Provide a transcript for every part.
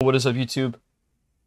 What is up, YouTube?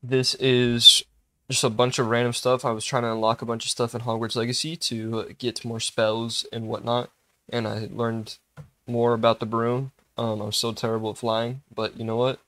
This is just a bunch of random stuff. I was trying to unlock a bunch of stuff in Hogwarts Legacy to get more spells and whatnot, and I learned more about the broom. Um, I'm still terrible at flying, but you know what?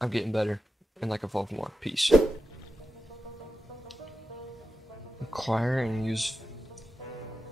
I'm getting better, and like evolve more. Peace. Acquire and use.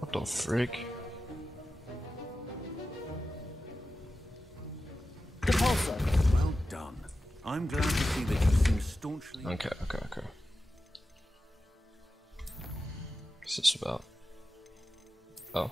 What the frick? I'm glad to see that you seem staunchly. Okay, okay, okay. What's this about? Oh.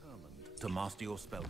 determined to master your spell.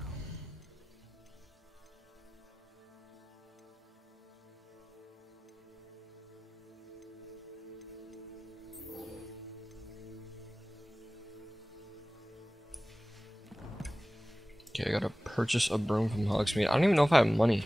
Okay, I gotta purchase a broom from Hogsmeade. I don't even know if I have money.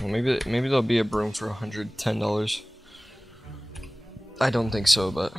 Well, maybe maybe there'll be a broom for hundred ten dollars. I don't think so, but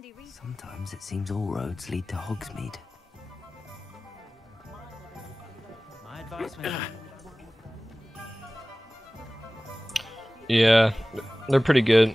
Handy read. Sometimes it seems all roads lead to Hogsmeade. My advice when Yeah, they're pretty good.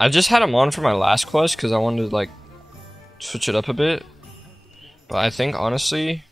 I just had them on for my last quest because I wanted to like switch it up a bit. But I think honestly,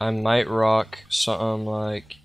I might rock something like.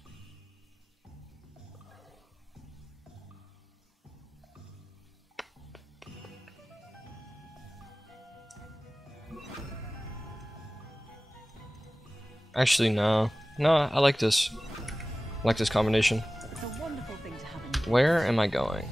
Actually, no. No, I like this. I like this combination. It's a wonderful thing to have in Where am I going?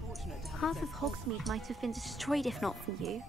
fortunate to have Half of Hogsmeade might have been destroyed if not for you.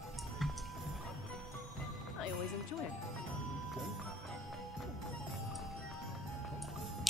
I always enjoy it.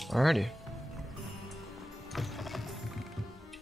Alrighty.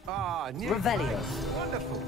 Ah, new Revelio. Wonderful.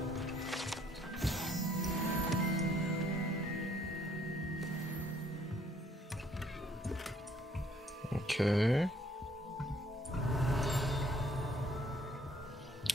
Okay.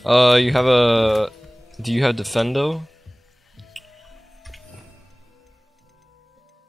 Uh, you have a. Do you have Defendo?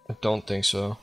I don't think so.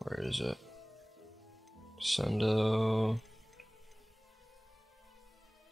Where is it? Sendo.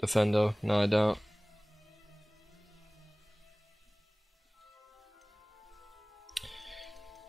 Defendo. No, I don't.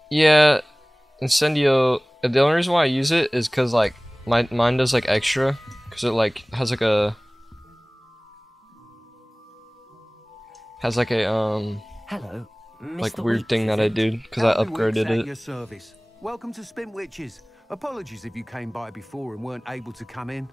Yeah, Incendio. The only reason why I use it is because like my mine does like extra, because it like has like a has like a um Hello, Mr. like weird Weeks, thing that I it? did because I upgraded it. Your service. Welcome to Spintwitches. Apologies if you came by before and weren't able to come in.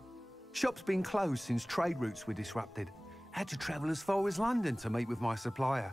Shop's been closed since trade routes were disrupted. Had to travel as far as London to meet with my supplier.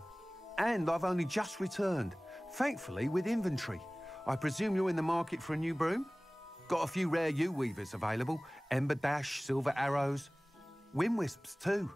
And I've only just returned, thankfully with inventory. I presume you're in the market for a new broom? Got a few rare U weavers available. Ember Dash, Silver Arrows. Wind Wisps too.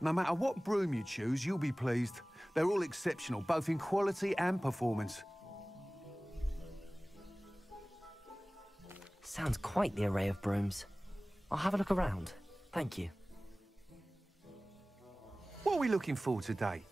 No matter what broom you choose, you'll be pleased. They're all exceptional, both in quality and performance. Sounds quite the array of brooms. I'll have a look around. Thank you. What are we looking for today?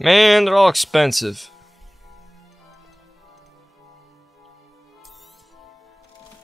Man, they're all expensive.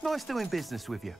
Nice doing business with you.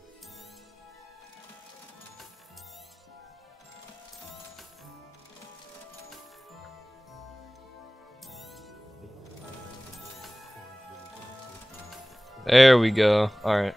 There we go. Alright.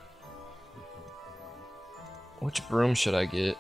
Which broom should I get?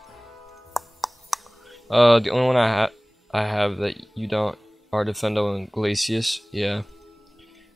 Uh, the only one I have I have that you don't are Defendo and Glacius. Yeah.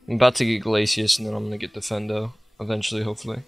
I'm about to get Glacius and then I'm gonna get Defendo eventually, hopefully.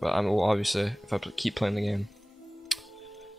But I'm well, obviously if I keep playing the game. I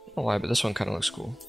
don't know why, but this one kind of looks cool.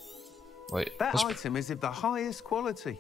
Wait, That item is of the highest quality.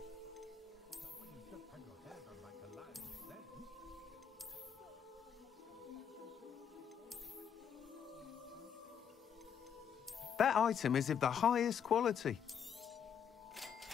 That item is of the highest quality.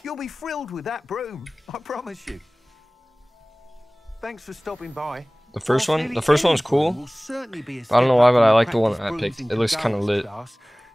You'll be thrilled with that broom, I promise you. Thanks for stopping by. the first one, the first one's cool. will certainly be a I don't know why, but I like the one practice I picked. It looks kinda lit.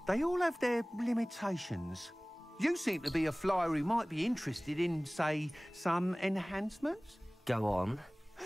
They all have their limitations. You seem to be a flyer who might be interested in, say, some enhancements. Go on.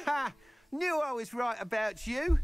Ha! Knew I was right about you.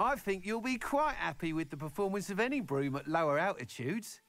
I think you'll be quite happy with the performance of any broom at lower altitudes.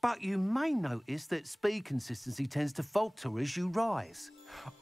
But you may notice that speed consistency tends to falter as you rise.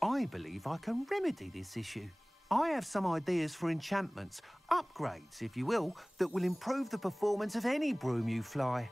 I believe I can remedy this issue. I have some ideas for enchantments, upgrades, if you will, that will improve the performance of any broom you fly.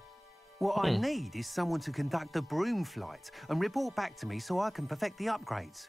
What I hmm. need is someone to conduct a broom flight and report back to me so I can perfect the upgrades.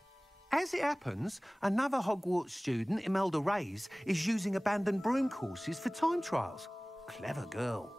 As it happens, another Hogwarts student, Imelda Reyes, is using abandoned broom courses for time trials. Clever girl.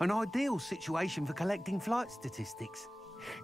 An ideal situation for collecting flight statistics.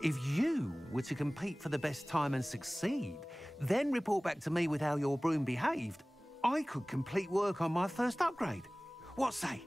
If you were to compete for the best time and succeed, then report back to me with how your broom behaved, I could complete work on my first upgrade. What say?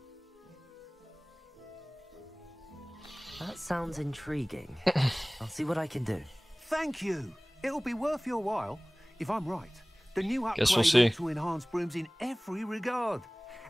That sounds intriguing. I'll see what I can do. Thank you. It'll be worth your while, if I'm right. The new upgrade Guess we'll see. ought to enhance brooms in every regard.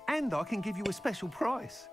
And I can give you a special price.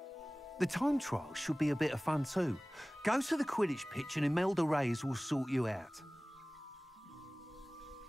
The time trial should be a bit of fun too. Go to the Quidditch pitch and Imelda Reyes will sort you out.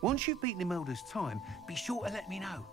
Once you've beaten Imelda's time, be sure to let me know.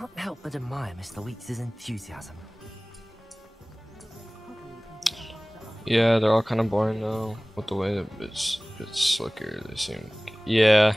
Can't help but admire Mr. Weeks' enthusiasm. Yeah, they're all kind of boring though. With the way that it's it's slicker, they seem. Yeah.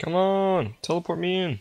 Come on, teleport me in.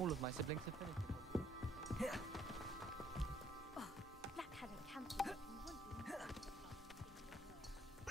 All of my siblings have.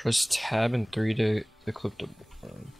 Press tab and 3 to equip the um,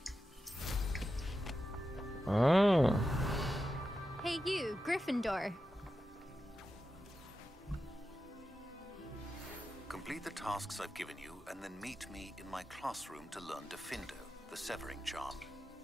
Ah. Hey, you, Gryffindor. Complete the tasks I've given you and then meet me in my classroom to learn Diffindo, the severing charm.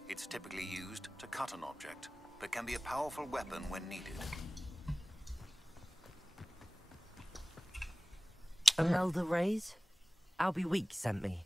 It's typically used to cut an object, but can be a powerful weapon when needed. Imelda Reyes? Albie Weeks sent me.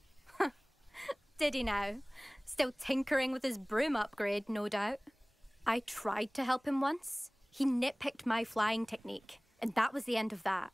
Did he now? Still tinkering with his broom upgrade, no doubt. I tried to help him once. He nitpicked my flying technique, and that was the end of that.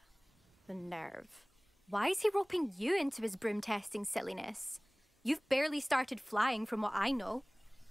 The nerve. Why is he roping you into his broom testing silliness? You've barely started flying from what I know.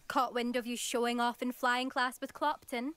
Caught wind of you showing off in flying class with Clopton.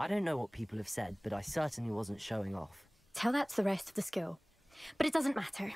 I don't know what people have said, but I certainly wasn't showing off. Tell that to the rest of the school. But it doesn't matter.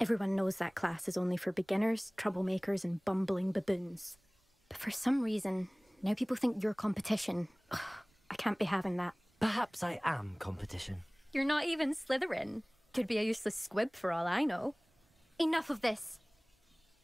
Everyone knows that class is only for beginners, troublemakers, and bumbling baboons. But for some reason, now people think you're competition. Ugh, I can't be having that. Perhaps I am competition. You're not even Slytherin. Could be a useless squib for all I know. Enough of this.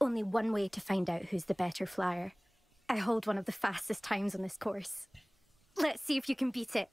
Only one way to find out who's the better flyer. I hold one of the fastest times on this course. Let's see if you can beat it.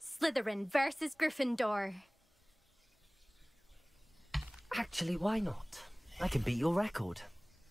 Slytherin versus Gryffindor. Actually, why not? I can beat your record.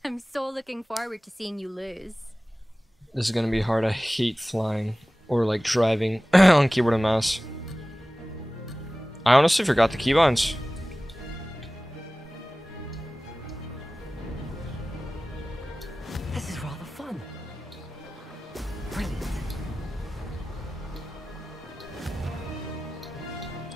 I'm so looking forward to seeing you lose. This is gonna be hard. I hate flying or like driving on keyboard and mouse. I honestly forgot the keybinds.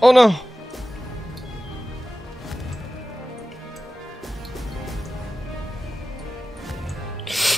Oh no!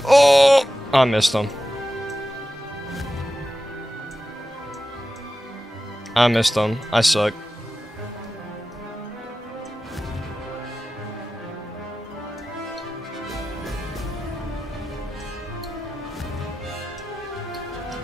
Oh! I missed him. I missed him. I suck.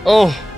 Oh!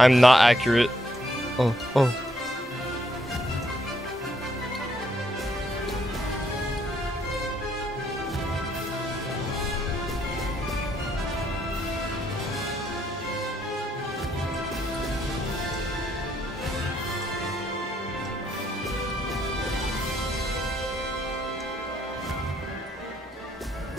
I'm not accurate. Oh, oh.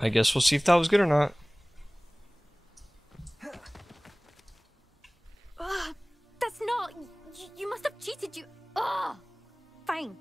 I guess we'll see if that was good or not. Ugh, that's not. You, you must have cheated. You. Ugh. Fine.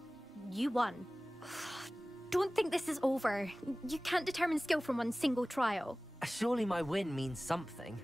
You won. Don't think this is over. You can't determine skill from one single trial. Surely my win means something.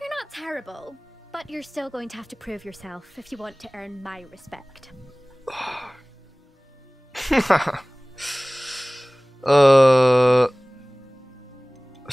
You're not terrible, but you're still going to have to prove yourself if you want to earn my respect. uh.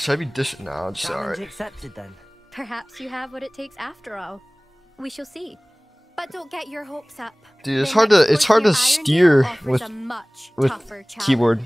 Should I be dish? No, I'm Challenge sorry. accepted then. Perhaps you have what it takes after all. We shall see. But don't get your hopes up. Dude, it's The hard to it's hard to steer with- a much with keyboard.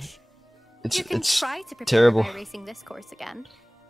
It's you can it's try to prepare terrible. by racing this course again.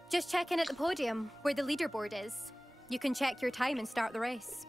Just check in at the podium where the leaderboard is. You can check your time and start the race.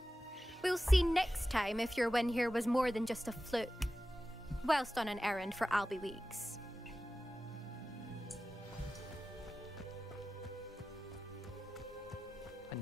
We'll see next time if your win here was more than just a fluke. Whilst on an errand for Albie Weeks.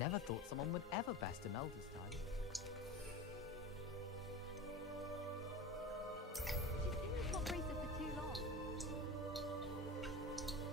Never thought someone would ever best Imelda's time.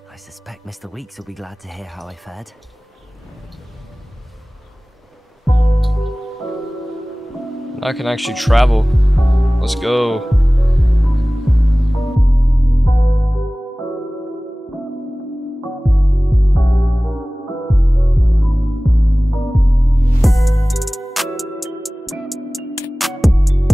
I suspect Mr. Weeks will be glad to hear how I fared. I can actually travel. Let's go.